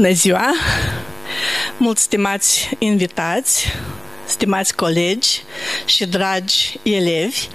Bună ziua! Mulți stimați invitați, stimați colegi și dragi elevi,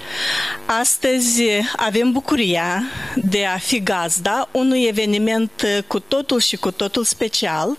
astăzi avem bucuria de a fi gazda unui eveniment cu totul și cu totul special,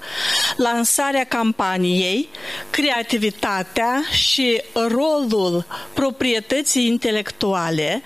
lansarea campaniei Creativitatea și rolul proprietății intelectuale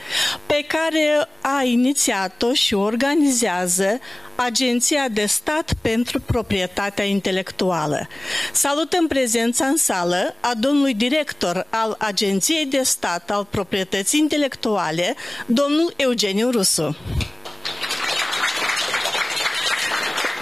pe care a inițiat-o și organizează Agenția de Stat pentru Proprietatea Intelectuală. Salutăm prezența în sală a domnului director al Agenției de Stat al Proprietății Intelectuale, domnul Eugeniu Rusu.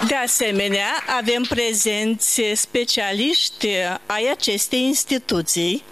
De asemenea, avem prezenți specialiști ai acestei instituții,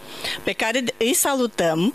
pe care îi salutăm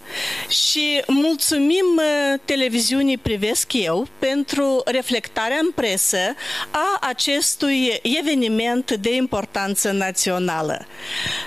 și mulțumim uh, televiziunii Privesc Eu pentru reflectarea în presă a acestui eveniment de importanță națională.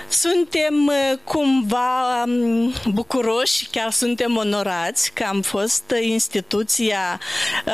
Suntem uh, cumva um, bucuroși, chiar suntem onorați că am fost instituția,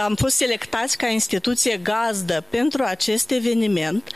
am fost selectați ca instituție gazdă pentru acest eveniment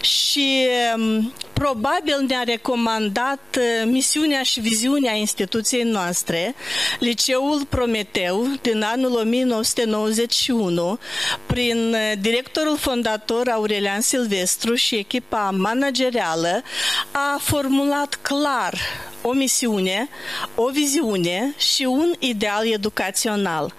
și um, probabil ne-a recomandat uh, misiunea și viziunea instituției noastre, Liceul Prometeu, din anul 1991, prin uh, directorul fondator Aurelian Silvestru și echipa managerială, a formulat clar o misiune, o viziune și un ideal educațional.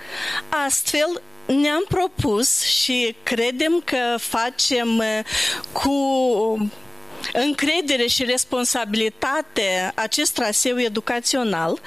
Astfel, ne-am propus și credem că facem uh, cu încredere și responsabilitate acest traseu educațional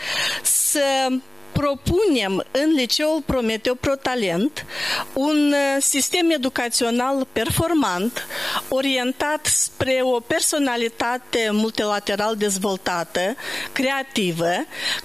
să propunem în liceul Prometeu Protalent un uh, sistem educațional performant, orientat spre o personalitate multilateral dezvoltată, creativă,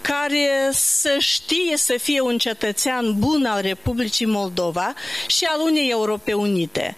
care să știe să fie un cetățean bun al Republicii Moldova și al Uniunii Europei Unite.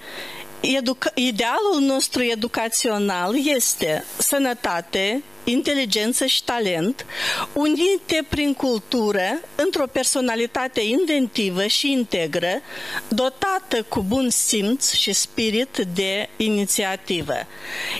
Educa- idealul nostru educațional este sănătate, inteligență și talent, unite prin cultură, într-o personalitate inventivă și integră, dotată cu bun simț și spirit de inițiativă.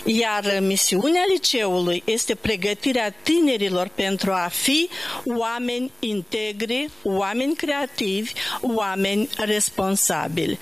Iar misiunea liceului este pregătirea tinerilor pentru a fi oameni integri, oameni creativi, oameni responsabili.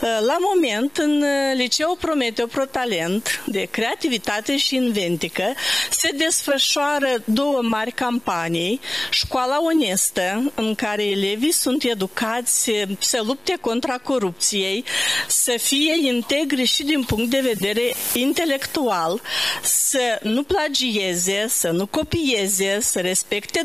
La moment, în liceul Prometeo Protalent de creativitate și inventică se desfășoară două mari campanii, Școala Onestă, în care elevii sunt educați să lupte contra corupției, să fie integri și din punct de vedere intelectual, să nu plagieze, să nu copieze, să respecte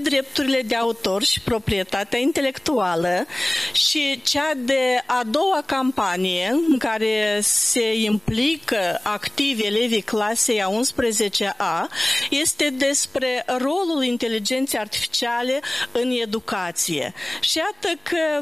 drepturile de autor și proprietatea intelectuală. Și cea de a doua campanie în care se implică activ elevii clasei a 11A este despre rolul inteligenței artificiale în educație. Și iată că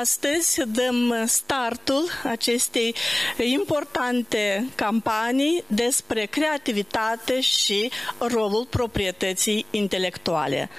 astăzi dăm startul acestei importante campanii despre creativitate și rolul proprietății intelectuale.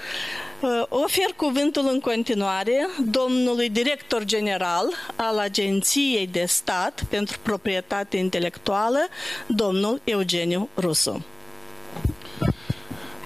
Ofer cuvântul în continuare domnului director general al Agenției de Stat pentru Proprietate Intelectuală, domnul Eugeniu Rusu.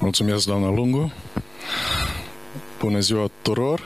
Mulțumesc, doamna Lungu. Bună ziua tuturor.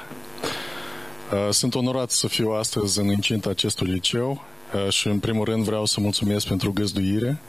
Uh, sunt onorat să fiu astăzi în incinta acestui liceu uh, și în primul rând vreau să mulțumesc pentru găzduire.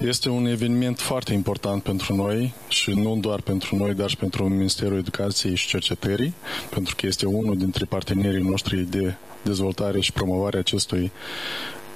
Este un eveniment foarte important pentru noi și nu doar pentru noi, dar și pentru Ministerul Educației și Cercetării, pentru că este unul dintre partenerii noștri de dezvoltare și promovare acestui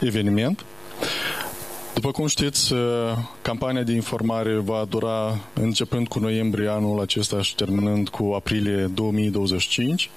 eveniment. După cum știți, uh, campania de informare va dura începând cu noiembrie anul acesta și terminând cu aprilie 2025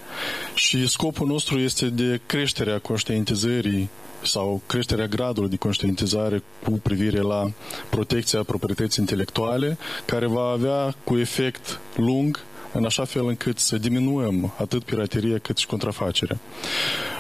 și scopul nostru este de creșterea conștientizării sau creșterea gradului de conștientizare cu privire la protecția proprietății intelectuale, care va avea cu efect lung în așa fel încât să diminuăm atât pirateria cât și contrafacerea.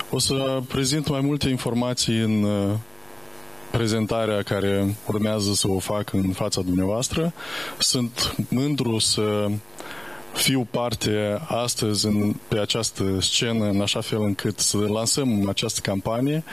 O să prezint mai multe informații în uh, prezentarea care urmează să o fac în fața dumneavoastră. Sunt mândru să fiu parte astăzi în, pe această scenă în așa fel încât să lansăm această campanie.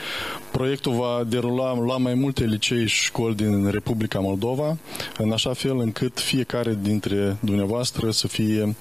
Proiectul va derula la mai multe licei și școli din Republica Moldova, în așa fel încât fiecare dintre dumneavoastră să fie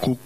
cu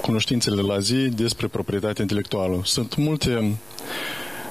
cunoștințele la zi despre proprietatea intelectuală. Sunt multe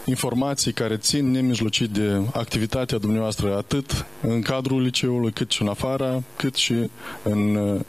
informații care țin nemijlocit de activitatea dumneavoastră atât în cadrul liceului, cât și în afara, cât și în uh,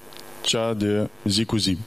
cea de zi cu zi.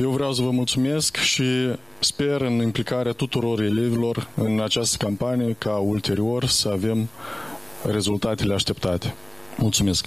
Eu vreau să vă mulțumesc și sper în implicarea tuturor elevilor în această campanie ca ulterior să avem rezultatele așteptate. Mulțumesc!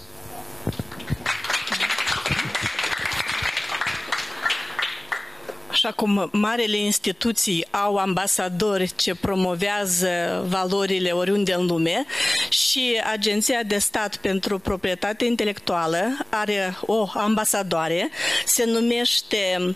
Așa cum marele instituții au ambasadori ce promovează valorile oriunde în lume și Agenția de Stat pentru Proprietate Intelectuală are o ambasadoare, se numește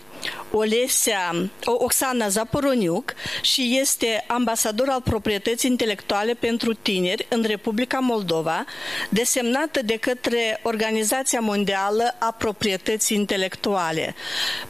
Olesia, Oxana Zaporoniuc și este ambasador al proprietății intelectuale pentru tineri în Republica Moldova, desemnată de către Organizația Mondială a Proprietății Intelectuale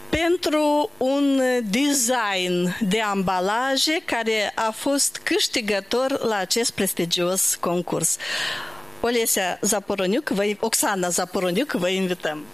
pentru un design de ambalaje care a fost câștigător la acest prestigios concurs. Olesia Zaporoniuc, vă, Oxana Zaporoniuc, vă invităm.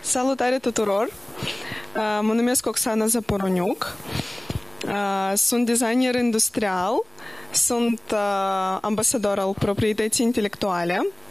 Salutare tuturor! Mă numesc Oxana Zaporoniuc. Sunt designer industrial, sunt ambasador al proprietății intelectuale Uh,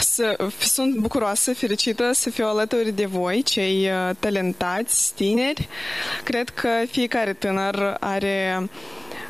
să, sunt bucuroasă, fericită să fiu alături de voi, cei uh, talentați, tineri. Cred că fiecare tânăr are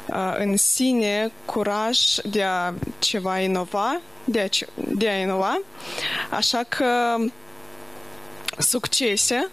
uh, în sine curaj de a ceva inova, de a, de a inova. Așa că succese,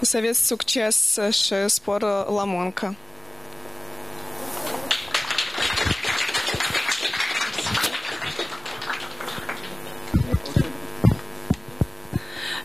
să aveți succes și spor la muncă.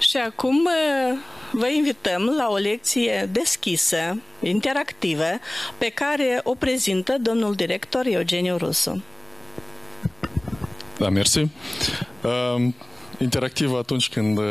Și acum vă invităm la o lecție deschisă, interactivă, pe care o prezintă domnul director Eugeniu Rusu. Da, mersi. Uh, interactiv atunci când uh,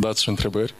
dați și întrebări,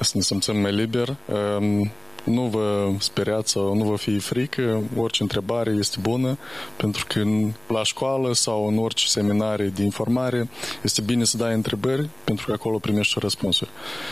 să ne simțim mai liber. Uh, nu vă speriați sau nu vă fie frică, orice întrebare este bună, pentru că în, la școală sau în orice seminarie de informare este bine să dai întrebări, pentru că acolo primești și răspunsuri.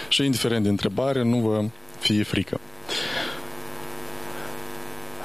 Și indiferent de întrebare, nu vă fie frică.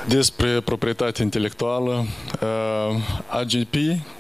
Despre proprietate intelectuală, uh, AGP,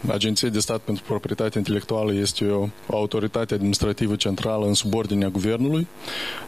Agenția de Stat pentru Proprietate Intelectuală, este o autoritate administrativă centrală în subordinea guvernului.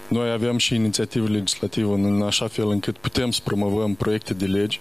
Noi avem și inițiative legislative în așa fel încât putem să promovăm proiecte de legi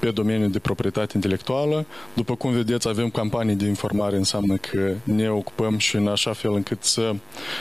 pe domeniul de proprietate intelectuală. După cum vedeți, avem campanii de informare, înseamnă că ne ocupăm și în așa fel încât să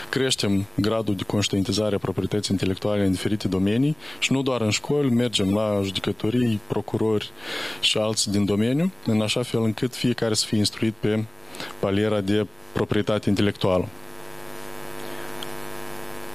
creștem gradul de conștientizare a proprietății intelectuale în diferite domenii și nu doar în școli, mergem la judecătorii, procurori și alții din domeniu, în așa fel încât fiecare să fie instruit pe paliera de proprietate intelectuală.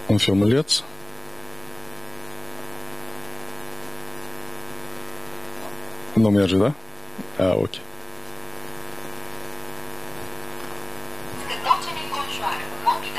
Un filmuleț. Nu merge, da? A, ok.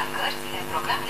programele de calculator,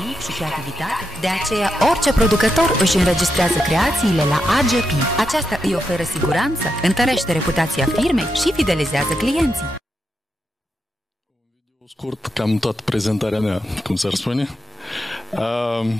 bani, timp și creativitate. De aceea, orice producător își înregistrează creațiile la AGP. Aceasta îi oferă siguranță, întărește reputația firmei și fidelizează clienții scurt cam toată prezentarea mea, cum s-ar spune. Uh,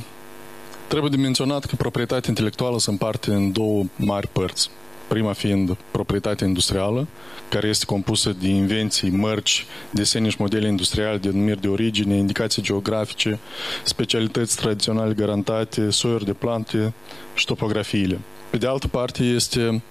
trebuie de menționat că proprietatea intelectuală se împarte în două mari părți. Prima fiind proprietatea industrială, care este compusă de invenții, mărci, desene și modele industriale, denumiri de origine, indicații geografice, specialități tradiționale garantate, soiuri de plante și topografiile. Pe de altă parte este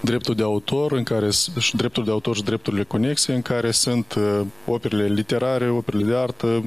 dreptul de autor, în care, și dreptul de autor și drepturile conexe, în care sunt uh, operele literare, operele de artă,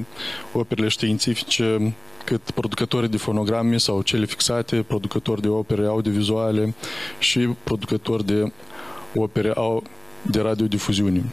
operele științifice, cât producători de fonograme sau cele fixate, producători de opere audiovizuale și producători de opere de radiodifuziune.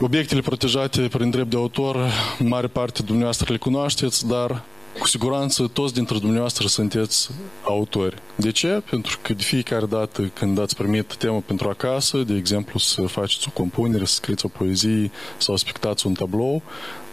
Obiectele protejate prin drept de autor, mare parte dumneavoastră le cunoașteți, dar cu siguranță toți dintre dumneavoastră sunteți autori. De ce? Pentru că de fiecare dată când ați primit temă pentru acasă, de exemplu să faceți o compunere, să scrieți o poezie sau să pictați un tablou,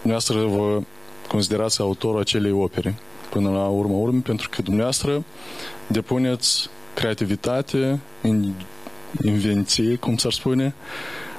dumneavoastră vă considerați autorul acelei opere până la urmă urmă, pentru că dumneavoastră depuneți creativitate, invenție, cum s-ar spune,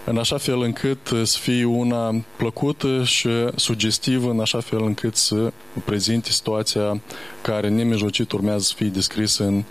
în așa fel încât să fie una plăcută și sugestivă, în așa fel încât să prezinte situația care nemijlocit urmează să fie descrisă în,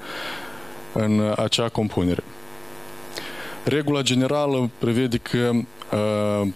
în acea compunere. Regula generală prevede că uh,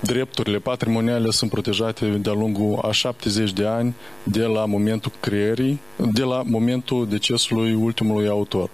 drepturile patrimoniale sunt protejate de-a lungul a 70 de ani de la momentul creierii, de la momentul decesului ultimului autor,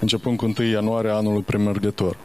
începând cu 1 ianuarie anului premergător.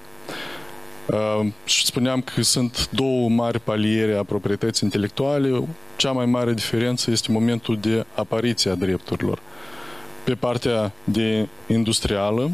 Uh, și spuneam că sunt două mari paliere a proprietății intelectuale. Cea mai mare diferență este momentul de apariție a drepturilor. Pe partea de industrială,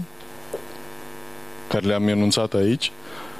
care le-am enunțat aici, uh,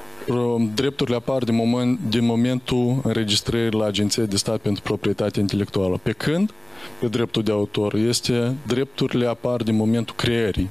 drepturile apar din, moment, din momentul înregistrării la Agenția de Stat pentru Proprietate Intelectuală. Pe când, pe dreptul de autor, este drepturile apar din momentul creierii.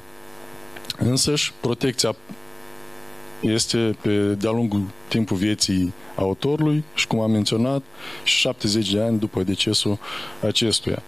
Însăși, protecția este pe, de-a lungul timpul vieții autorului și, cum am menționat, 70 de ani după decesul acestuia.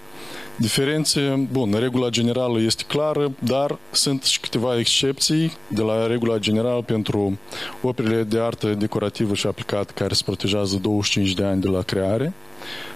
Diferențe, bun, regula generală este clară, dar sunt și câteva excepții de la regula generală pentru operele de artă decorativă și aplicat care se protejează 25 de ani de la creare.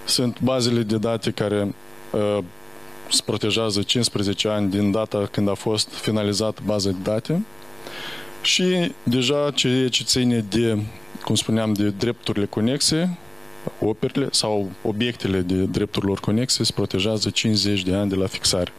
Sunt bazele de date care uh, se protejează 15 ani din data când a fost finalizată baza de date și deja ceea ce ține de, cum spuneam, de drepturile conexe, operele sau obiectele de drepturilor conexe se protejează 50 de ani de la fixare.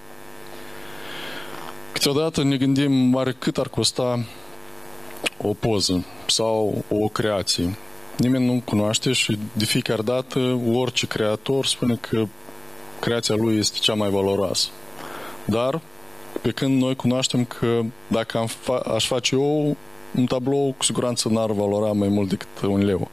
Câteodată ne gândim oare cât ar costa o poză sau o creație. Nimeni nu cunoaște și de fiecare dată orice creator spune că creația lui este cea mai valoroasă. Dar pe când noi cunoaștem că dacă am fa- aș face eu un tablou, cu siguranță n-ar valora mai mult decât un leu.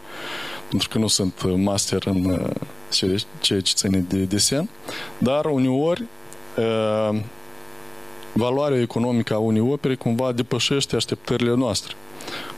Pentru că nu sunt master în uh, ceea ce ține de desen. Dar uneori uh, valoarea economică a unei opere cumva depășește așteptările noastre.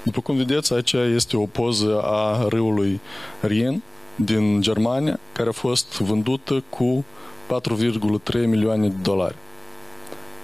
După cum vedeți, aici este o poză a râului Rien din Germania, care a fost vândută cu 4,3 milioane de dolari.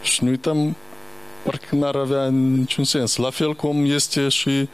Și ne uităm, parcă n-ar avea niciun sens. La fel cum este și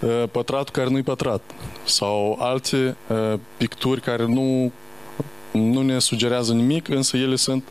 uh, pătratul care nu-i pătrat. Sau alte uh, picturi care nu, nu ne sugerează nimic, însă ele sunt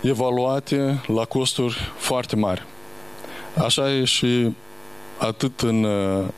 evaluate la costuri foarte mari. Așa e și atât în,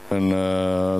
în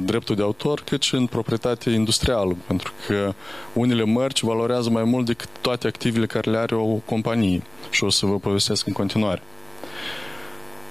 dreptul de autor, cât și în proprietate industrială, pentru că unele mărci valorează mai mult decât toate activele care le are o companie și o să vă povestesc în continuare.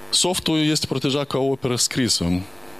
Softul este protejat ca o operă scrisă,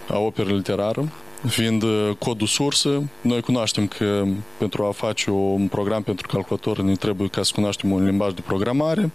a operă literară, fiind uh, codul sursă, noi cunoaștem că pentru a face un program pentru calculator ne trebuie ca să cunoaștem un limbaj de programare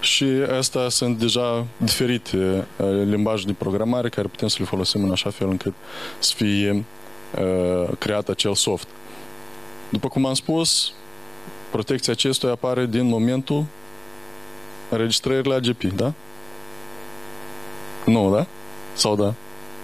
și astea sunt deja diferite uh, limbaje de programare care putem să le folosim în așa fel încât să fie uh, creat acel soft. După cum am spus, protecția acestuia apare din momentul înregistrării la AGP, da? Nu, da? Sau da?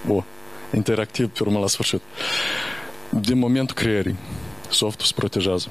Bun interactiv pe urmă la sfârșit. Din momentul creierii, softul se protejează.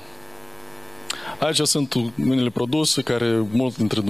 Aici sunt unele produse care mulți dintre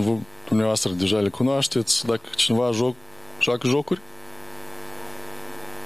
dumneavoastră deja le cunoașteți. Dacă cineva joc, joacă jocuri,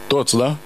toți, da?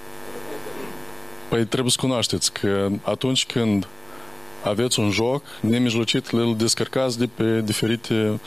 Păi trebuie să cunoașteți că atunci când aveți un joc nemijlocit, îl descărcați de pe diferite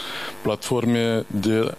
platforme de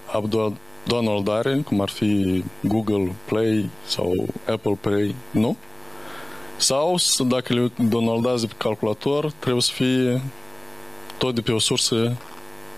downloadare, cum ar fi Google Play sau Apple Play, nu? Sau, dacă le downloadați pe calculator, trebuie să fie tot de pe o sursă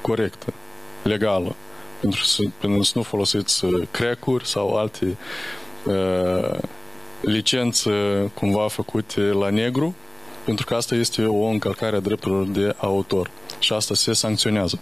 corectă, legală. Pentru să, pentru să nu folosiți uh, crack-uri sau alte uh, licențe cumva făcute la negru, pentru că asta este o încălcare a drepturilor de autor și asta se sancționează.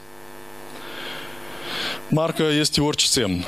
Marca este orice semn,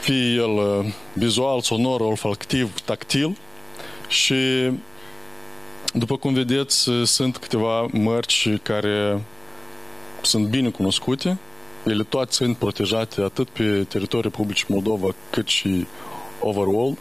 fie el uh, vizual, sonor, olfactiv, tactil Și după cum vedeți, sunt câteva mărci care sunt bine cunoscute. Ele toate sunt protejate atât pe teritoriul Republicii Moldova cât și overall,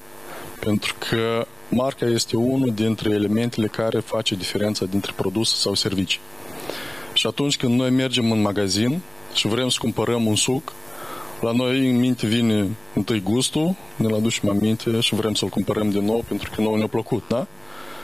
pentru că marca este unul dintre elementele care face diferența dintre produse sau servicii. Și atunci când noi mergem în magazin și vrem să cumpărăm un suc, la noi în minte vine întâi gustul, ne-l aducem aminte și vrem să-l cumpărăm din nou pentru că nou ne-a plăcut, da?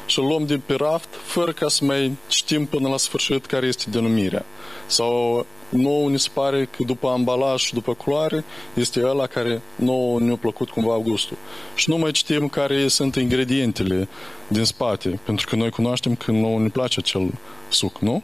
Și îl luăm de pe raft fără ca să mai știm până la sfârșit care este denumirea. Sau nou ne se pare că după ambalaj și după culoare este ăla care nou ne-a plăcut cumva gustul. Și nu mai știm care sunt ingredientele din spate, pentru că noi cunoaștem că nou ne place acel suc, nu?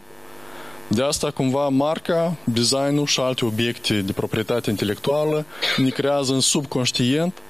De asta, cumva, marca, designul și alte obiecte de proprietate intelectuală ne creează în subconștient,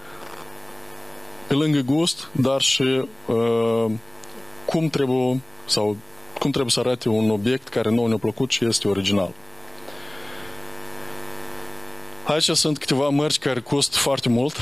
pe lângă gust, dar și uh, cum trebuie sau cum trebuie să arate un obiect care nu ne-a plăcut și este original. Aici sunt câteva mărci care costă foarte mult,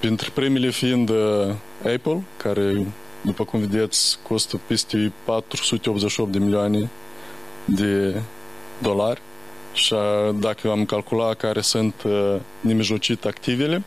printre primele fiind uh, Apple, care, după cum vedeți, costă peste 488 de milioane de dolari și dacă am calculat care sunt uh, nemijlocit activele,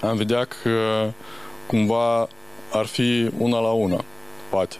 am vedea că cumva ar fi una la una, poate.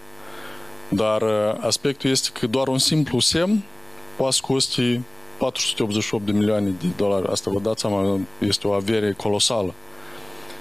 Dar uh, aspectul este că doar un simplu semn poate costi 488 de milioane de dolari. Asta vă dați seama, este o avere colosală.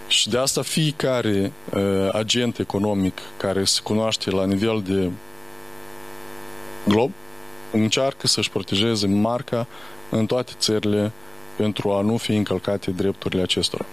Și de asta fiecare uh, agent economic care se cunoaște la nivel de glob încearcă să-și protejeze marca în toate țările pentru a nu fi încălcate drepturile acestora.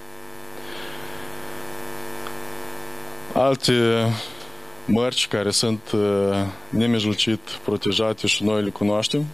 Alte mărci care sunt uh, nemijlocit protejate și noi le cunoaștem,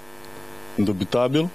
indubitabil.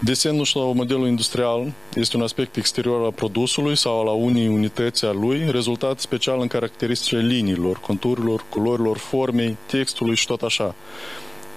Desenul și la modelul industrial este un aspect exterior al produsului sau la unii unități a lui, rezultat special în caracteristicile liniilor, conturilor, culorilor, formei, textului și tot așa.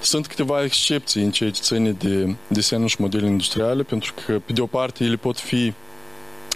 Sunt câteva excepții în ceea ce ține de desenul și modele industriale, pentru că, pe de o parte, ele pot fi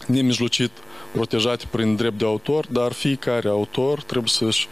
nemijlocit protejate prin drept de autor, dar fiecare autor trebuie să-și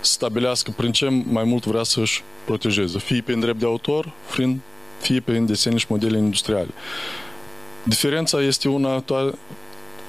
stabilească prin ce mai mult vrea să-și protejeze, fie prin drept de autor, fie, fie prin desene și modele industriale. Diferența este una to-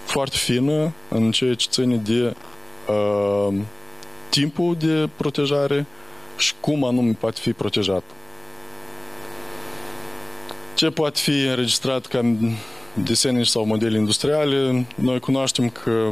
foarte fină în ceea ce ține de uh, timpul de protejare și cum anume poate fi protejat. Ce poate fi înregistrat ca desene sau modele industriale? Noi cunoaștem că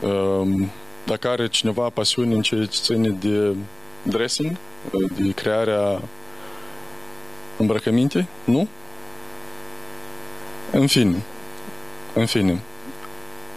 uh, dacă are cineva pasiune în ceea ce ține de dressing, de crearea îmbrăcăminte, nu? În fine, în fine,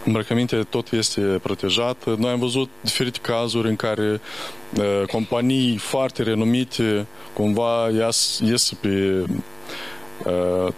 îmbrăcăminte tot este protejat. Noi am văzut diferite cazuri în care uh, companii foarte renumite cumva ies, ies pe uh,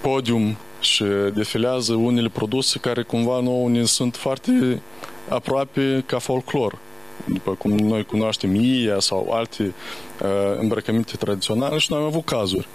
podium și defilează unele produse care cumva nouă ne sunt foarte aproape ca folclor. După cum noi cunoaștem IA sau alte uh, îmbrăcăminte tradiționale și noi am avut cazuri.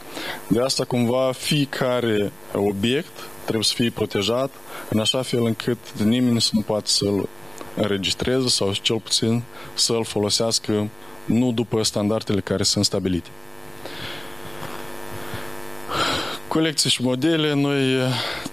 De asta cumva fiecare obiect trebuie să fie protejat în așa fel încât nimeni să nu poată să-l înregistreze sau cel puțin să-l folosească nu după standardele care sunt stabilite. Colecții și modele, noi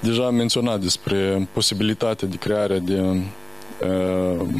deja am menționat despre posibilitatea de creare de uh,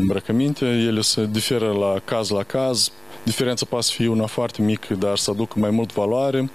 îmbrăcăminte. Ele se diferă la caz la caz. Diferența poate fi una foarte mică, dar să aducă mai mult valoare.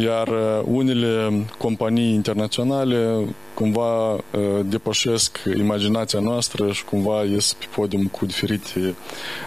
Iar unele companii internaționale cumva depășesc imaginația noastră și cumva ies pe podium cu diferite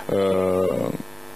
uh,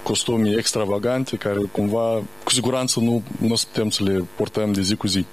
costumi extravagante care cumva cu siguranță nu, nu putem să le portăm de zi cu zi.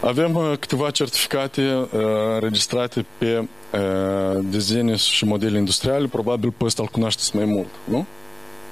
Avem uh, câteva certificate uh, înregistrate pe uh, dezine și modele industriale, probabil pe ăsta îl cunoașteți mai mult, nu?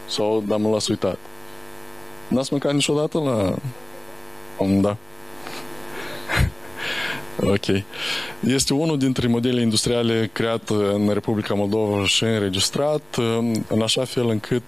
Sau da, mă las uitat. N-ați mâncat niciodată la... Da. ok. Este unul dintre modele industriale creat în Republica Moldova și înregistrat, în așa fel încât,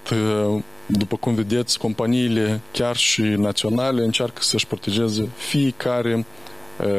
după cum vedeți, companiile, chiar și naționale, încearcă să-și protejeze fiecare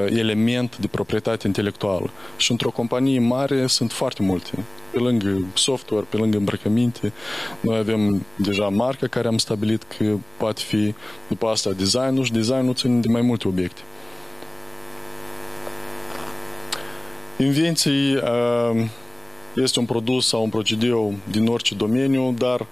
element de proprietate intelectuală. Și într-o companie mare sunt foarte multe. Pe lângă software, pe lângă îmbrăcăminte, noi avem deja marca care am stabilit că poate fi după asta designul și designul ține de mai multe obiecte. Invenții este un produs sau un procedeu din orice domeniu, dar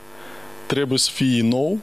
trebuie să fie nou,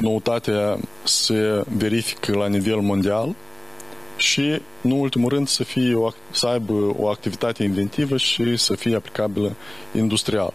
noutatea se verifică la nivel mondial și, în ultimul rând, să, fie o, să aibă o activitate inventivă și să fie aplicabilă industrial.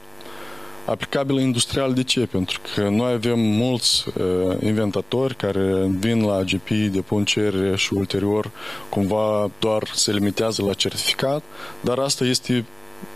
Aplicabilă industrial de ce? Pentru că noi avem mulți uh, inventatori care vin la AGP, depun cerere și ulterior cumva doar se limitează la certificat, dar asta este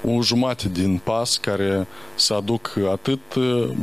o jumătate din pas care să aduc atât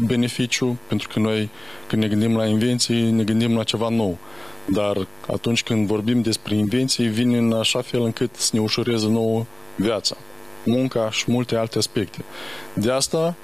beneficiu, pentru că noi când ne gândim la invenții, ne gândim la ceva nou. Dar atunci când vorbim despre invenții, vine în așa fel încât să ne ușureze nouă viața, munca și multe alte aspecte. De asta,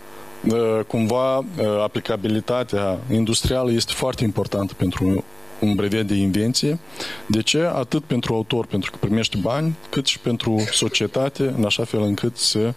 cumva, aplicabilitatea industrială este foarte importantă pentru un brevet de invenție. De ce? Atât pentru autor, pentru că primește bani, cât și pentru societate, în așa fel încât să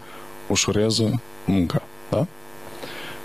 ușureze munca. Da?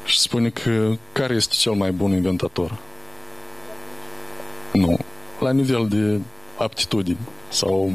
Și spune că care este cel mai bun inventator? Nu. La nivel de aptitudini sau...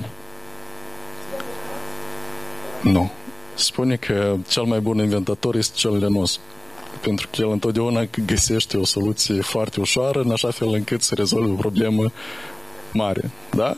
Nu. Spune că cel mai bun inventator este cel lenos pentru că el întotdeauna găsește o soluție foarte ușoară, în așa fel încât să rezolve o problemă mare. Da?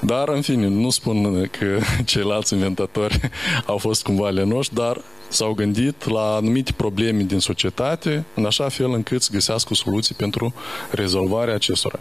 Dar, în fine, nu spun că ceilalți inventatori au fost cumva lenoși, dar s-au gândit la anumite probleme din societate, în așa fel încât să găsească soluții pentru rezolvarea acestora.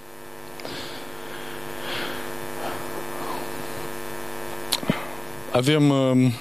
Avem um,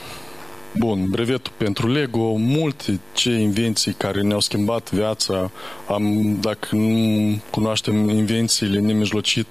Bun, brevetul pentru Lego, multe ce invenții care ne-au schimbat viața. Am, dacă nu cunoaștem invențiile nemijlocit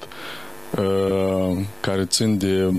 uh, care țin de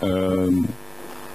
uh,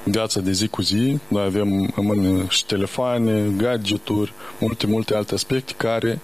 viața de zi cu zi, noi avem în mână și telefoane, gadgeturi, multe, multe alte aspecte care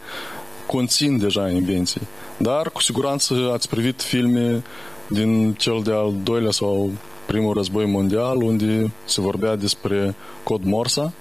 conțin deja invenții. Dar, cu siguranță, ați privit filme din cel de-al doilea sau primul război mondial, unde se vorbea despre cod Morsa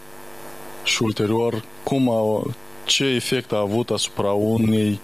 și ulterior cum a, ce efect a avut asupra unei,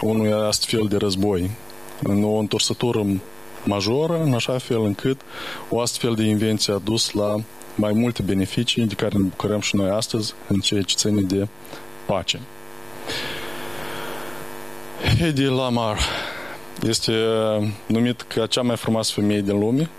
unui astfel de război. În o întorsătură majoră, în așa fel încât o astfel de invenție a dus la mai multe beneficii de care ne bucurăm și noi astăzi în ceea ce ține de pace. Hedy Lamar este numit ca cea mai frumoasă femeie din lume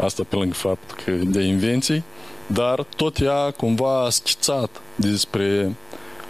Asta pe lângă faptul că de invenții, dar tot ea cumva a schițat despre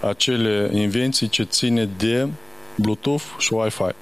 acele invenții ce ține de Bluetooth și Wi-Fi.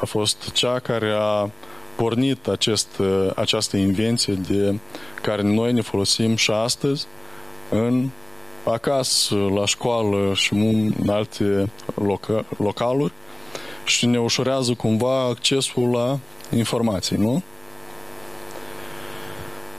A fost cea care a pornit acest, această invenție de care noi ne folosim și astăzi în acasă, la școală și în alte loca, localuri și ne ușurează cumva accesul la informații, nu?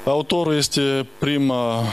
Autorul este prima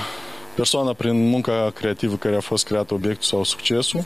persoană prin munca creativă care a fost creat obiectul sau succesul,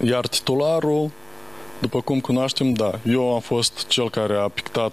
iar titularul, după cum cunoaștem, da, eu am fost cel care a pictat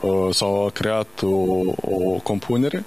uh, sau a creat o, o compunere,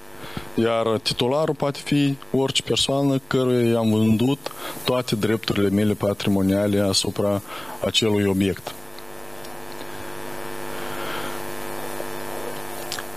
iar titularul poate fi orice persoană căruia i-am vândut toate drepturile mele patrimoniale asupra acelui obiect.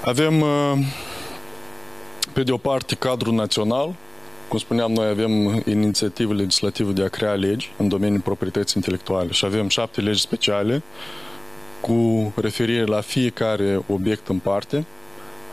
Avem, uh, pe de o parte, cadrul național. Cum spuneam, noi avem inițiativă legislativă de a crea legi în domeniul proprietății intelectuale și avem șapte legi speciale cu referire la fiecare obiect în parte,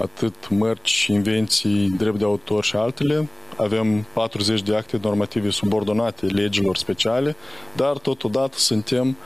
atât mărci, invenții, drept de autor și altele. Avem 40 de acte normative subordonate legilor speciale, dar totodată suntem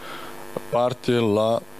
parte la Uh,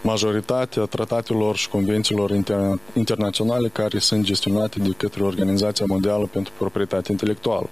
majoritatea tratatelor și convențiilor inter- internaționale care sunt gestionate de către Organizația Mondială pentru Proprietate Intelectuală.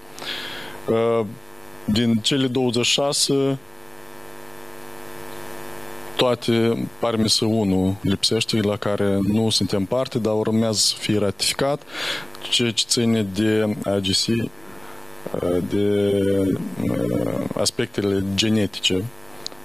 Uh, din cele 26, toate, pare să unul lipsește la care nu suntem parte, dar urmează să fie ratificat, ceea ce ține de AGC, uh, de aspectele genetice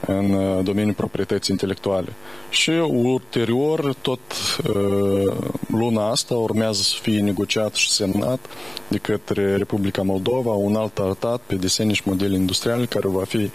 în uh, domeniul proprietății intelectuale. Și ulterior, tot uh, luna asta urmează să fie negociat și semnat de către Republica Moldova un alt tratat pe desene și modele industriale care va fi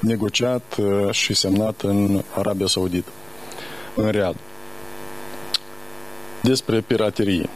negociat uh, și semnat în Arabia Saudită, în Riyadh. Despre piraterie.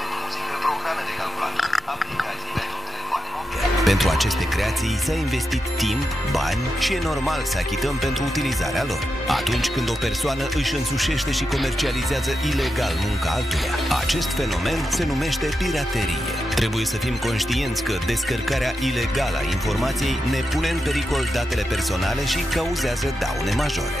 Să achităm pentru utilizarea lor. Atunci când o persoană își însușește și comercializează ilegal munca altuia, acest fenomen se numește piraterie. Trebuie să fim conștienți că descărcarea ilegală a informației ne pune în pericol datele personale și cauzează daune majore.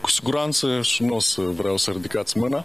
Cu siguranță și nu o să vreau să ridicați mâna,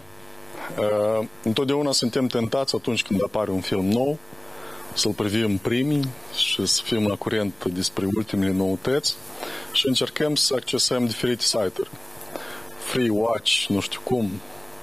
Uh, întotdeauna suntem tentați atunci când apare un film nou să-l privim primii și să fim la curent despre ultimele noutăți și încercăm să accesăm diferite site-uri. Free Watch, nu știu cum,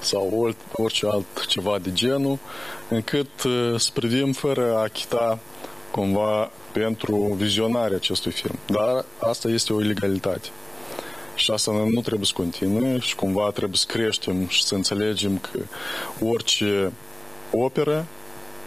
sau orice alt ceva de genul, încât uh, să privim fără a achita cumva pentru vizionarea acestui film. Dar asta este o ilegalitate. Și asta nu trebuie să continue și cumva trebuie să creștem și să înțelegem că orice operă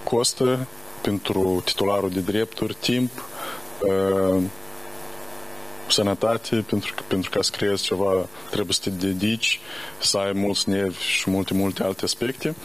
costă pentru titularul de drepturi timp, uh, sănătate, pentru, pentru ca să creezi ceva trebuie să te dedici, să ai mulți nervi și multe, multe alte aspecte.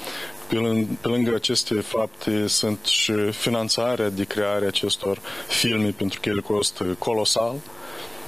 Pe, lângă, pe lângă aceste fapte sunt și finanțarea de crearea acestor filme pentru că ele costă colosal. Uh,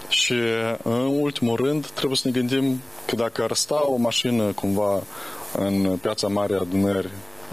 și în ultimul rând trebuie să ne gândim că dacă ar sta o mașină cumva în piața mare adunări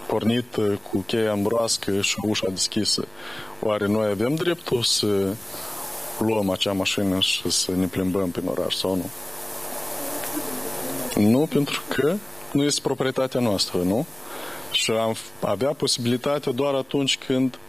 pornit cu cheia ambroască și ușa deschisă, oare noi avem dreptul să luăm acea mașină și să ne plimbăm prin oraș sau nu? Nu, pentru că nu este proprietatea noastră, nu? Și am avea posibilitatea doar atunci când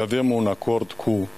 avem un acord cu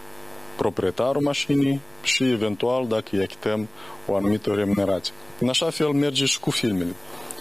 proprietarul mașinii și eventual dacă îi achităm o anumită remunerație. În așa fel merge și cu filmele.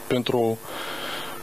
Pentru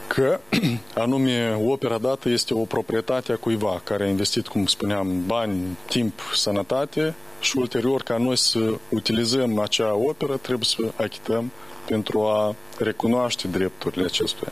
că anume opera dată este o proprietate a cuiva care a investit, cum spuneam, bani, timp, sănătate și ulterior ca noi să utilizăm acea operă trebuie să achităm pentru a recunoaște drepturile acestuia.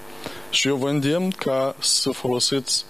Și eu vă îndemn ca să folosiți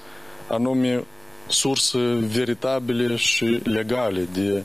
anume surse veritabile și legale de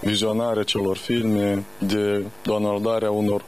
vizionarea celor filme, de downloadarea unor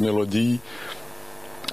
melodii,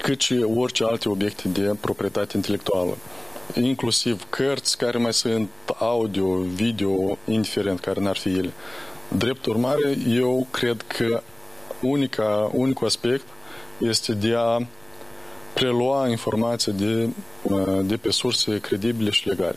cât și orice alte obiecte de proprietate intelectuală. Inclusiv cărți care mai sunt audio, video, indiferent care n-ar fi ele. Drept urmare, eu cred că unica, unicul aspect este de a prelua informația de, de pe surse credibile și legale.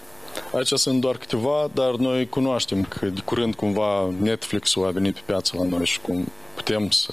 Aici sunt doar câteva, dar noi cunoaștem că de curând cumva Netflix-ul a venit pe piață la noi și cum putem să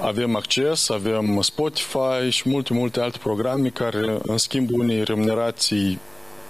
avem acces, avem Spotify și multe, multe alte programe care, în schimb unei remunerații,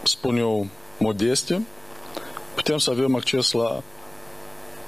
spun eu, modeste, putem să avem acces la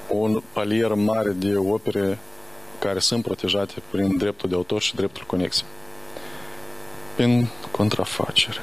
un palier mare de opere care sunt protejate prin dreptul de autor și dreptul conexe prin contrafacere.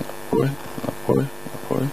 Apoi, apoi, apoi,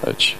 aici.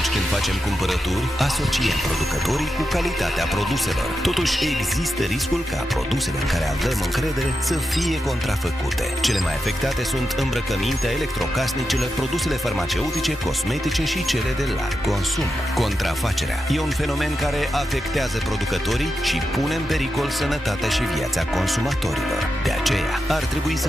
Atunci când facem cumpărături, asociem producătorii cu calitatea produselor. Totuși, există riscul ca produsele în care avem încredere să fie contrafăcute. Cele mai afectate sunt îmbrăcăminte, electrocasnicele, produsele farmaceutice, cosmetice și cele de larg consum. Contrafacerea e un fenomen care afectează producătorii și pune în pericol sănătatea și viața consumatorilor. De aceea, ar trebui să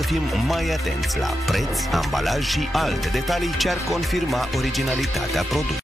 fim mai atenți la preț, ambalaj și alte detalii ce ar confirma originalitatea produsului.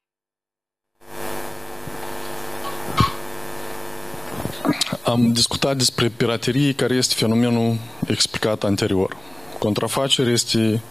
Am discutat despre piraterie, care este fenomenul explicat anterior. Contrafacere este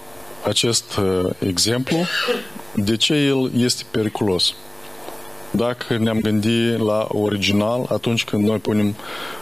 acest uh, exemplu. De ce el este periculos? dacă ne-am gândit la original atunci când noi punem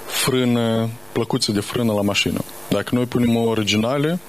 frână, plăcuțe de frână la mașină. Dacă noi punem originale,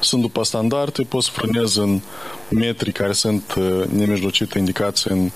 sunt după standarde, pot să frânez în metri care sunt uh, nemijlocite indicați în, uh,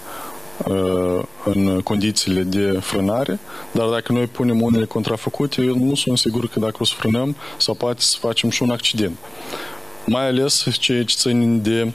în condițiile de frânare, dar dacă noi punem unele contrafăcute, eu nu sunt sigur că dacă o să frânăm, sau poate să facem și un accident. Mai ales ceea ce țin de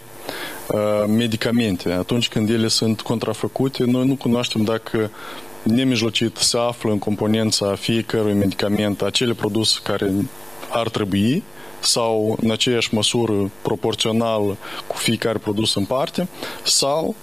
uh, medicamente. Atunci când ele sunt contrafăcute, noi nu cunoaștem dacă nemijlocit se află în componența fiecărui medicament acele produse care ar trebui sau în aceeași măsură proporțional cu fiecare produs în parte sau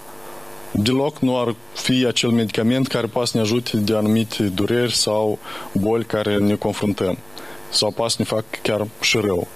deloc nu ar fi acel medicament care poate să ne ajute de anumite dureri sau boli care ne confruntăm sau poate să ne fac chiar și rău.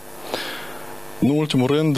În ultimul rând,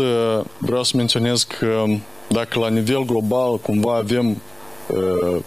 vreau să menționez că dacă la nivel global cumva avem uh,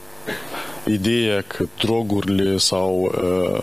ideea că drogurile sau uh,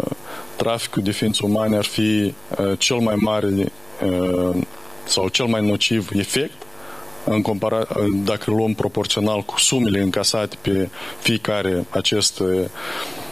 traficul de ființe umane ar fi uh, cel mai mare uh, sau cel mai nociv efect, în compara- dacă luăm proporțional cu sumele încasate pe fiecare acest uh,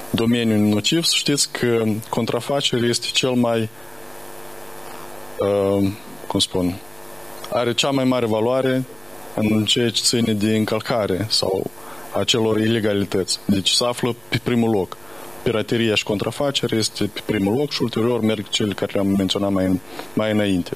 domeniu nociv, să știți că contrafacerea este cel mai, uh, cum spun, are cea mai mare valoare în ceea ce ține de încălcare sau acelor ilegalități. Deci se află pe primul loc. Pirateria și contrafacerea este pe primul loc și ulterior merg cele care le-am menționat mai, mai înainte.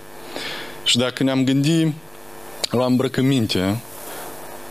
Și dacă ne-am gândit la îmbrăcăminte,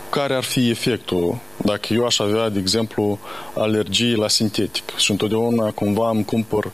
care ar fi efectul dacă eu aș avea, de exemplu, alergii la sintetic și întotdeauna cumva îmi cumpăr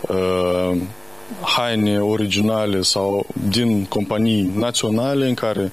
uh, haine originale sau din companii naționale în care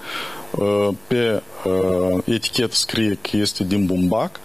uh, pe uh, etichetă scrie că este din bumbac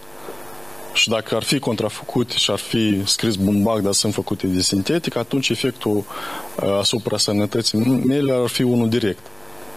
și dacă ar fi contrafăcut și ar fi scris bumbac, dar sunt făcute de sintetic, atunci efectul uh, asupra sănătății mele ar fi unul direct.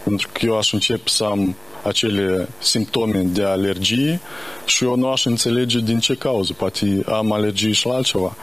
Pentru că eu aș începe să am acele simptome de alergie și eu nu aș înțelege din ce cauză. Poate am alergie și la altceva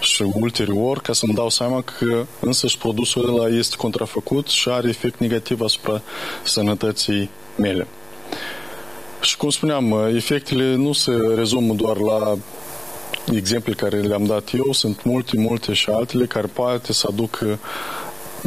și ulterior ca să-mi dau seama că însăși produsul ăla este contrafăcut și are efect negativ asupra sănătății mele. Și cum spuneam, efectele nu se rezumă doar la exemple care le-am dat eu, sunt multe, multe și altele care poate să aducă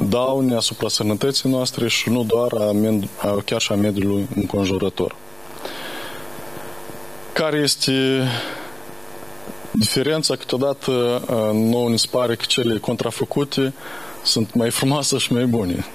daune asupra sănătății noastre și nu doar a, a chiar și a mediului înconjurător. Care este Diferența câteodată uh, nouă ne pare că cele contrafăcute sunt mai frumoase și mai bune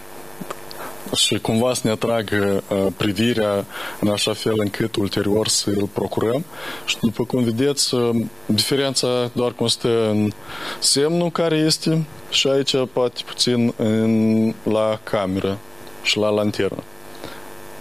și cumva să ne atragă uh, privirea în așa fel încât ulterior să îl procurăm. Și după cum vedeți, uh, diferența doar constă în semnul care este și aici poate puțin în, la cameră și la lanternă.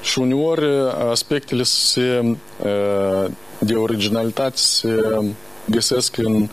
Și uneori aspectele se, de originalitate se găsesc în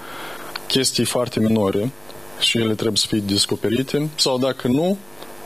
chestii foarte minore și ele trebuie să fie descoperite sau dacă nu,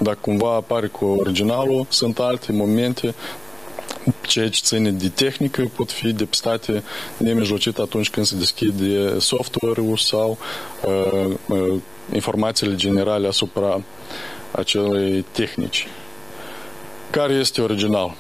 dacă cumva apare cu originalul, sunt alte momente ceea ce ține de tehnică pot fi depistate nemijlocit atunci când se deschide software-ul sau uh, uh, informațiile generale asupra acelei tehnici. Care este original?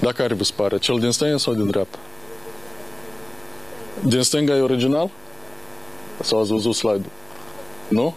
Dacă care vă pare? Cel din stânga sau din dreapta? Din stânga e original? Sau ați văzut slide Nu?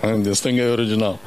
Din stânga e original.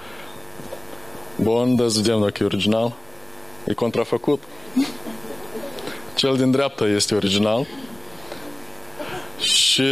Bun, da vedem dacă e original. E contrafăcut. Cel din dreapta este original. Și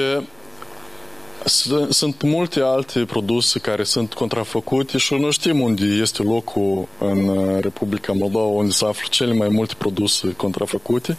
sunt multe alte produse care sunt contrafăcute și nu știm unde este locul în Republica Moldova unde se află cele mai multe produse contrafăcute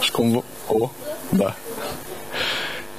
și cum... Oh, da.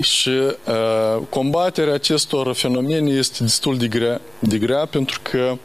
Și uh, combaterea acestor fenomene este destul de grea, de grea pentru că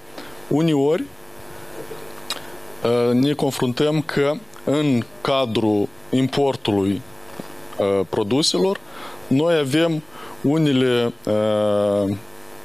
uneori uh, ne confruntăm că în cadrul importului uh, produselor noi avem unele uh,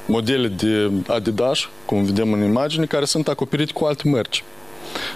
modele de Adidas, cum vedem în imagine, care sunt acoperite cu alte mărci.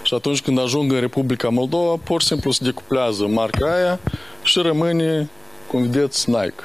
Și atunci când ajung în Republica Moldova, pur și simplu se decuplează marca aia și rămâne cum vedeți, Nike.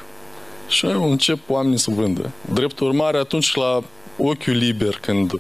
Și încep oamenii să vândă. Drept urmare, atunci la ochiul liber, când uh,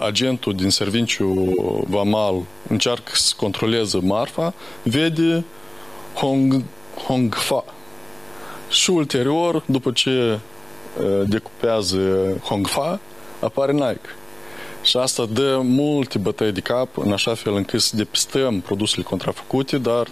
agentul din serviciu vamal încearcă să controleze marfa, vede Hong, Hongfa. Și ulterior, după ce decupează Hongfa, apare Nike. Și asta dă multe bătăi de cap, în așa fel încât să depistăm produsele contrafăcute, dar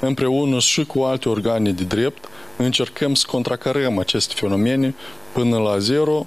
împreună și cu alte organe de drept încercăm să contracarăm aceste fenomene până la zero,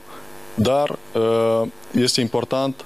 dar este important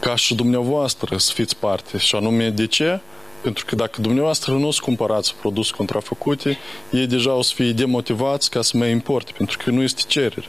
ca și dumneavoastră să fiți parte. Și anume, de ce? Pentru că dacă dumneavoastră nu să cumpărați produse contrafăcute, ei deja o să fie demotivați ca să mai importe, pentru că nu este cerere.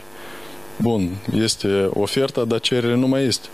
Bun, este oferta, dar cerere nu mai este.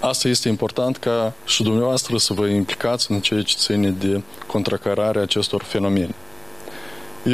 Asta este important ca și dumneavoastră să vă implicați în ceea ce ține de contracararea acestor fenomene.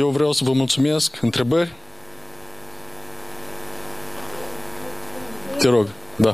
Eu vreau să vă mulțumesc. Întrebări? Te rog, da.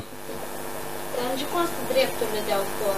În ce constă drepturile de autor?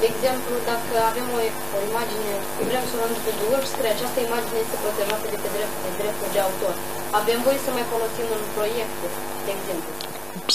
De exemplu, dacă avem o, o imagine, vrem să o luăm de pe Google și scrie această imagine este protejată de pe drept, de dreptul de autor. Avem voie să mai folosim în proiecte, de exemplu?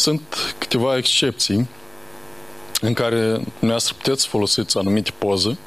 Sunt câteva excepții în care dumneavoastră puteți folosiți anumite poze,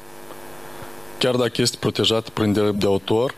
chiar dacă este protejat prin drept de autor,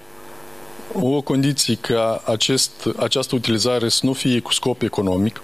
o condiție ca acest, această utilizare să nu fie cu scop economic,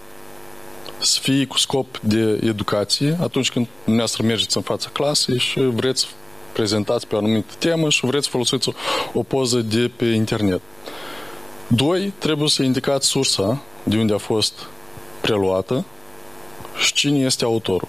să fie cu scop de educație atunci când dumneavoastră mergeți în fața clasei și vreți prezentați pe o anumită temă și vreți folosiți o, o poză de pe internet. Doi, trebuie să indicați sursa de unde a fost preluată și cine este autorul.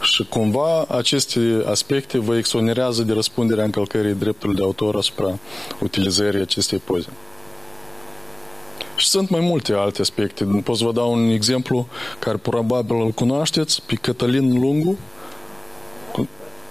Și cumva aceste aspecte vă exonerează de răspunderea încălcării dreptului de autor asupra utilizării acestei poze. Și sunt mai multe alte aspecte. Pot să vă dau un exemplu care probabil îl cunoașteți, pe Cătălin Lungu,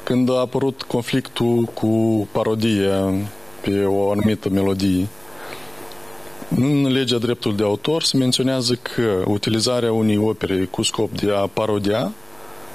când a apărut conflictul cu parodia pe o anumită melodie. În legea dreptului de autor se menționează că utilizarea unei opere cu scop de a parodia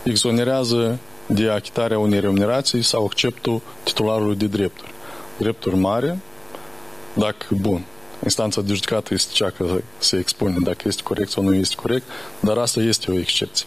exonerează de achitarea unei remunerații sau acceptul titularului de drepturi. Drepturi mari, dacă, bun, instanța de judecată este cea care se expune dacă este corect sau nu este corect, dar asta este o excepție.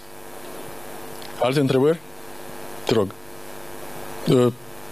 Alte întrebări? Te rog.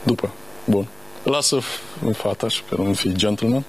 După. Bun. Lasă fata și pe un fi gentleman.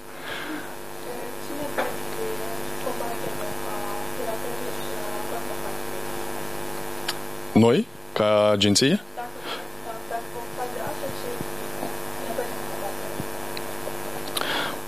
Noi, ca agenție?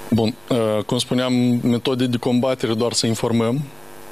Bun, cum spuneam, metode de combatere doar să informăm,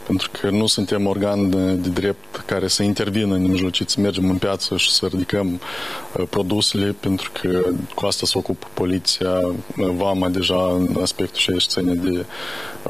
pentru că nu suntem organ de, de drept care să intervină în mijlocit, să mergem în piață și să ridicăm uh, produsele, pentru că cu asta se ocupă poliția, vama deja în aspectul și aici ține de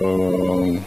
uh,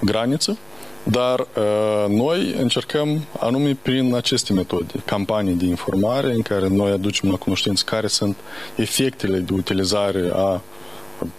graniță. Dar uh, noi încercăm anume prin aceste metode, campanii de informare în care noi aducem la cunoștință care sunt efectele de utilizare a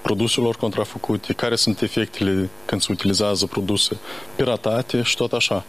produselor contrafăcute, care sunt efectele când se utilizează produse piratate și tot așa.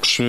Și,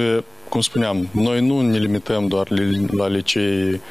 cum spuneam, noi nu ne limităm doar la licee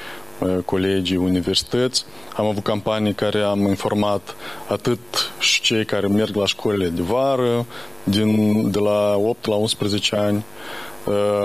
colegii universități. Am avut campanii care am informat atât și cei care merg la școlile de vară, din, de la 8 la 11 ani,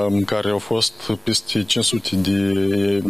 în care au fost peste 500 de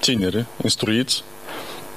tineri instruiți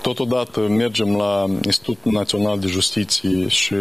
Totodată mergem la Institutul Național de Justiție și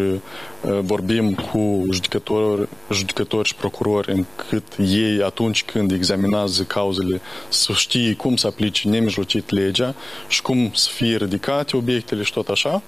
vorbim cu judecători, judecători și procurori încât ei, atunci când examinează cauzele, să știe cum să aplice nemijlocit legea și cum să fie ridicate obiectele și tot așa.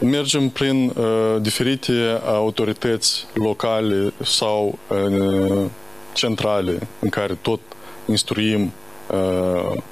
Mergem prin uh, diferite autorități locale sau uh, centrale în care tot instruim uh,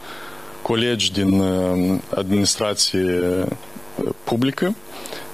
colegi din uh, administrație uh, publică.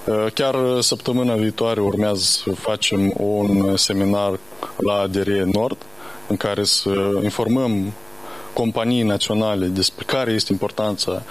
Uh, chiar săptămâna viitoare urmează să facem un seminar la ADR Nord în care să informăm companii naționale despre care este importanța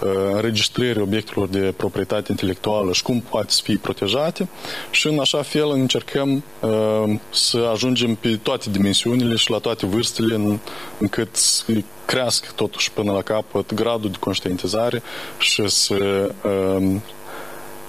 Uh, înregistrării obiectelor de proprietate intelectuală și cum poate să fie protejate și în așa fel încercăm uh, să ajungem pe toate dimensiunile și la toate vârstele în, încât să crească totuși până la capăt gradul de conștientizare și să uh,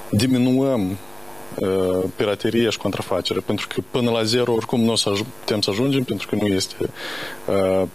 diminuăm uh, pirateria și contrafacerea, pentru că până la zero oricum nu o să putem să ajungem, pentru că nu este uh,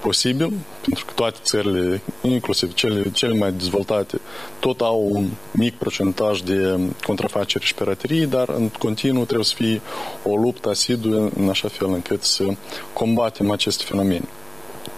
posibil, pentru că toate țările, inclusiv cele, cele mai dezvoltate, tot au un mic procentaj de contrafaceri și piraterii, dar în continuu trebuie să fie o luptă asiduă în așa fel încât să combatem aceste fenomene.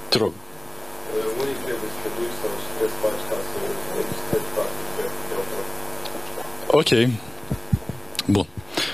Te rog. Unii trebuie să te duci sau să te faci ca să registrezi practic de autor? Ok. Bun.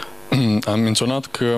Am menționat că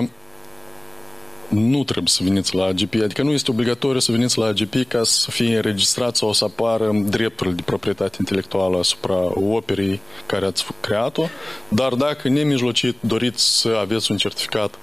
nu trebuie să veniți la AGP, adică nu este obligatoriu să veniți la AGP ca să fie înregistrat sau să apară drepturile de proprietate intelectuală asupra operei care ați creat-o, dar dacă nemijlocit doriți să aveți un certificat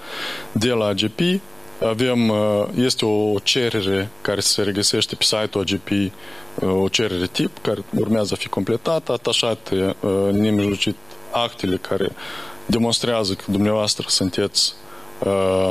de la AGP, avem, uh, este o cerere care se regăsește pe site-ul AGP, uh, o cerere tip care urmează a fi completată, atașate uh, nemijlocit actele care demonstrează că dumneavoastră sunteți uh,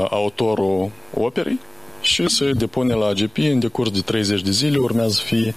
autorul operei și se depune la AGP în decurs de 30 de zile urmează să fie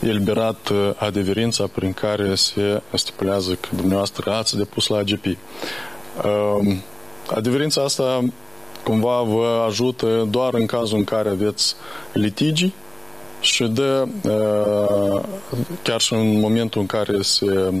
eliberat uh, adeverința prin care se stipulează că dumneavoastră ați depus la AGP. Uh, adeverința asta cumva vă ajută doar în cazul în care aveți litigii și de uh, chiar și în momentul în care se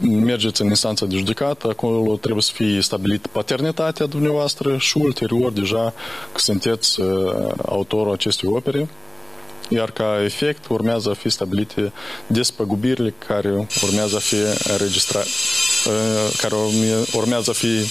mergeți în instanța de judecată, acolo trebuie să fie stabilit paternitatea dumneavoastră și ulterior deja că sunteți uh, autorul acestei opere, iar ca efect urmează a fi stabilite despăgubirile care urmează a fi înregistrate, uh, care urmează a fi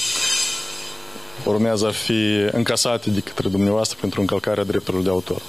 urmează a fi încasate de către dumneavoastră pentru încălcarea drepturilor de autor.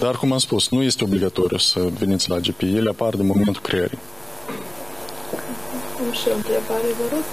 Dar, cum am spus, nu este obligatoriu să veniți la GP. Ele apar de momentul creării am și o întrebare, vă rog.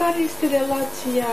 Care este relația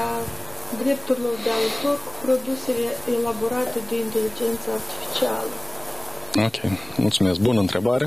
drepturilor de autor cu produsele elaborate de inteligență artificială? Ok, mulțumesc. Bună întrebare.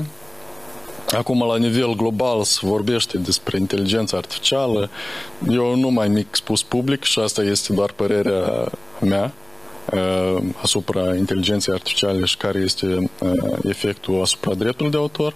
Acum, la nivel global, se vorbește despre inteligența artificială. Eu nu mai mic spus public și asta este doar părerea mea uh, asupra inteligenței artificiale și care este uh, efectul asupra dreptului de autor.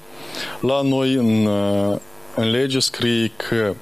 La noi, în, uh, în lege scrie că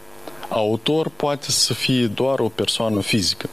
autor poate să fie doar o persoană fizică,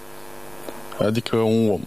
adică un om,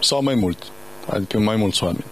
sau mai mult, adică mai mulți oameni.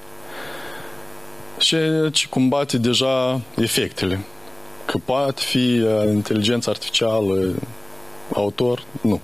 Și ce combate deja efectele. Că poate fi uh, inteligența artificială autor, nu.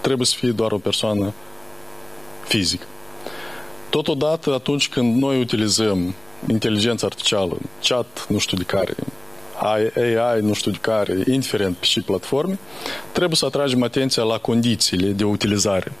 Trebuie să fie doar o persoană fizică. Totodată, atunci când noi utilizăm inteligența artificială, chat, nu știu de care, AI, nu știu de care, indiferent pe și platforme, trebuie să atragem atenția la condițiile de utilizare.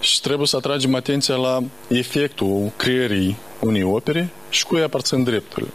Și trebuie să atragem atenția la efectul creierii unei opere și cui aparțin drepturile.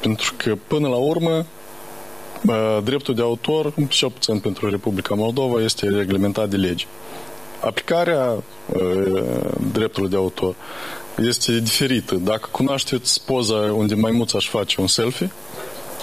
Pentru că, până la urmă, dreptul de autor, cel puțin pentru Republica Moldova, este reglementat de lege. Aplicarea dreptului de autor este diferită. Dacă cunoașteți poza unde maimuța își face un selfie,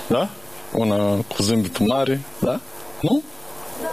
da? Una cu zâmbetul mare, da? Nu?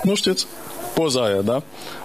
Nu știți? Poza aia, da?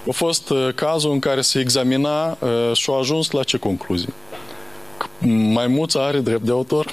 A fost uh, cazul în care se examina uh, și a ajuns la ce concluzie? Maimuța are drept de autor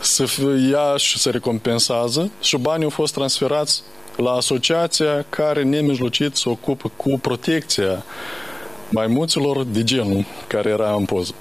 să ia și se recompensează și banii au fost transferați la asociația care nemijlocit se ocupă cu protecția maimuților de genul care era în poză.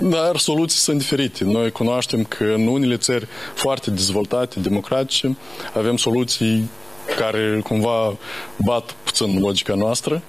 Dar soluții sunt diferite. Noi cunoaștem că în unele țări foarte dezvoltate, democratice, avem soluții care cumva bat puțin logica noastră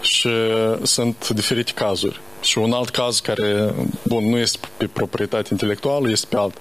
și sunt diferite cazuri. Și un alt caz care, bun, nu este pe proprietate intelectuală, este pe alt.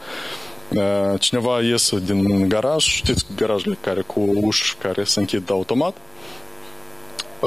Uh, cineva iese din garaj, știți garajele care cu uși care se închid automat, a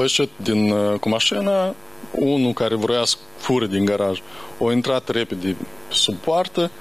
ieșit din, uh, cu mașina, unul care vrea să fură din garaj, a intrat repede sub poartă,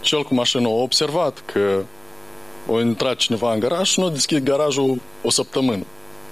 cel cu mașina a observat că a intrat cineva în garaj și nu a deschis garajul o săptămână.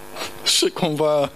și cumva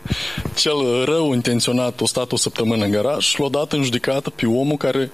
cel rău intenționat a stat o săptămână în garaj și l-a dat în judecată pe omul care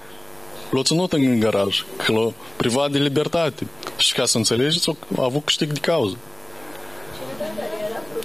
l-a ținut în garaj, că l-a privat de libertate. Și ca să înțelegeți, a avut câștig de cauză.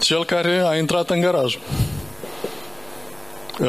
Cel care a intrat în garaj.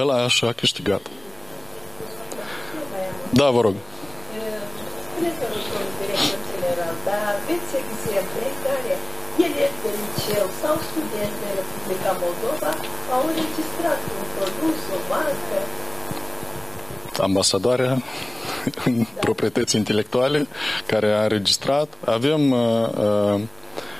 Ăla așa a câștigat. Da, vă rog. dar aveți exemple în care elevi de liceu sau studenți de Republica Moldova au înregistrat un produs, o marcă, ambasadoarea proprietății intelectuale care a înregistrat. Avem uh, uh,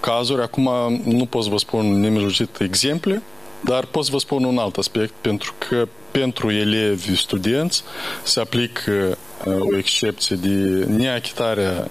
cazuri, acum nu pot să vă spun nemijlocit exemple, dar pot să vă spun un alt aspect, pentru că pentru elevi studenți se aplică uh, o excepție de neachitarea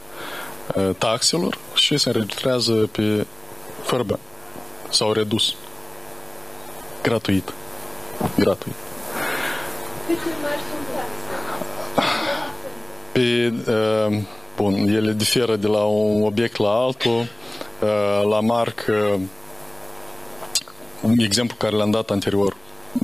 uh, taxelor și se înregistrează pe fără bani sau redus. Gratuit. Gratuit. Cât de mari sunt Pe, uh, bun, ele diferă de la un obiect la altul. Uh, la marcă, un exemplu care l-am dat anterior,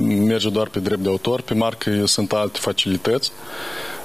merge doar pe drept de autor, pe marcă sunt alte facilități,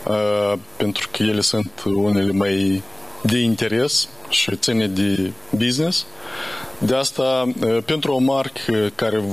uh, pentru că ele sunt unele mai de interes și ține de business. De asta, uh, pentru o marcă care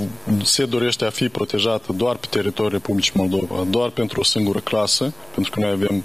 se dorește a fi protejată doar pe teritoriul Republicii Moldova, doar pentru o singură clasă, pentru că noi avem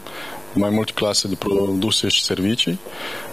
mai multe clase de produse și servicii.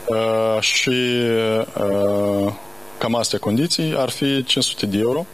Uh, și uh, cam astea condiții. Ar fi 500 de euro.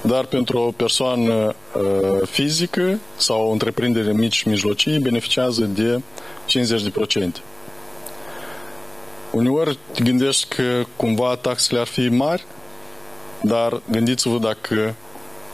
Dar pentru o persoană uh, fizică sau o întreprindere mici și mijlocii beneficiază de 50%. Uneori te gândești că cumva taxele ar fi mari, dar gândiți-vă dacă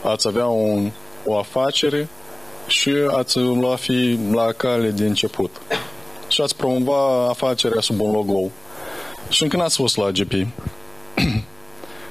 ați avea un, o afacere și ați lua fi la cale de început și ați promova afacerea sub un logo. Și încă n-ați fost la GP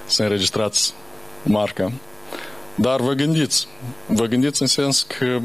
să înregistrați marca. Dar vă gândiți, vă gândiți în sens că,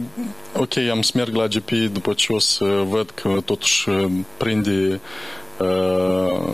ok, am să merg la GP după ce o să văd că totuși uh, prinde, uh,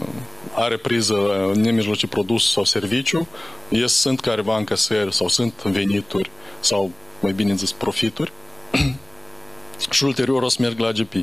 are priză nemijlocit produs sau serviciu, ies, sunt careva încasări sau sunt venituri sau, mai bine zis, profituri și ulterior o să merg la GP.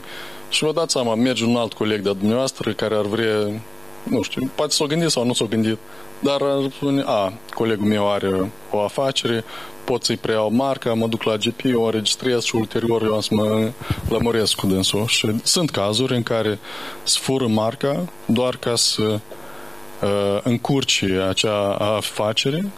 Și vă dați seama, merge un alt coleg de-a dumneavoastră care ar vrea, nu știu, poate s-o gândit sau nu s-o gândit, dar ar spune, a, colegul meu are o afacere, pot să-i preiau marca, mă duc la GP, o înregistrez și ulterior eu am să mă lămuresc cu dânsul. Și sunt cazuri în care se fură marca doar ca să uh, încurci acea afacere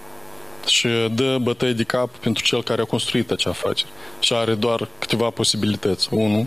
și dă bătăi de cap pentru cel care a construit acea afacere. Și are doar câteva posibilități. Unu,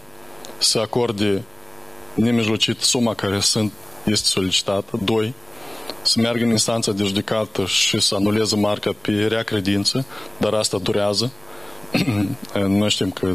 să acorde nemijlocit suma care sunt, este solicitată. Doi, să meargă în instanța de judecată și să anuleze marca pe rea credință, dar asta durează. Noi știm că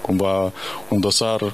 cumva un dosar uh,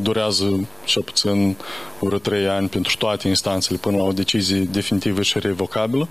durează cel puțin vreo trei ani pentru toate instanțele până la o decizie definitivă și revocabilă.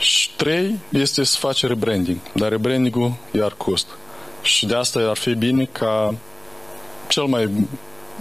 Și trei este să faci rebranding, dar rebranding-ul iar cost. Și de asta ar fi bine ca cel mai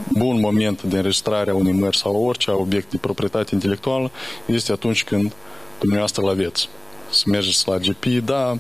bun moment de înregistrare a unui măr sau orice obiect de proprietate intelectuală este atunci când dumneavoastră la aveți. Să mergeți la GP, da,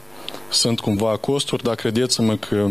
sunt cumva costuri, dar credeți-mă că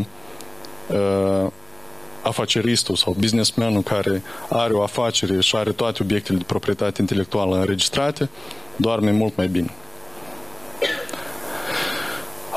uh, afaceristul sau businessmanul care are o afacere și are toate obiectele de proprietate intelectuală înregistrate, doarme mult mai bine.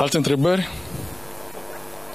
Alte întrebări?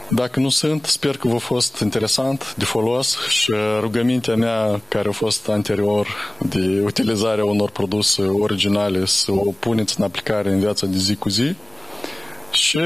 Dacă nu sunt, sper că v-a fost interesant, de folos și rugămintea mea care a fost anterior de utilizarea unor produse originale să o puneți în aplicare în viața de zi cu zi și,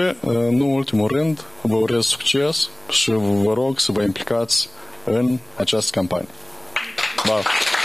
nu în ultimul rând, vă urez succes și vă rog să vă implicați în această campanie. Bye.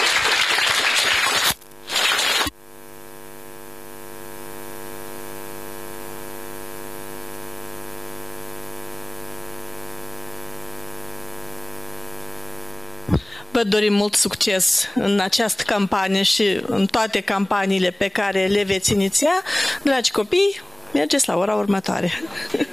Vă dorim mult succes în această campanie și în toate campaniile pe care le veți iniția. Dragi copii, mergeți la ora următoare.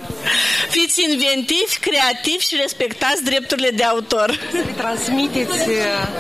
Fiți inventivi, creativi și respectați drepturile de autor. Să le transmiteți...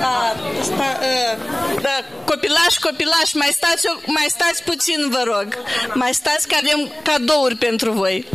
A, sta, a, da, copilași, copilași, mai stați, mai stați puțin, vă rog. Mai stați că avem cadouri pentru voi.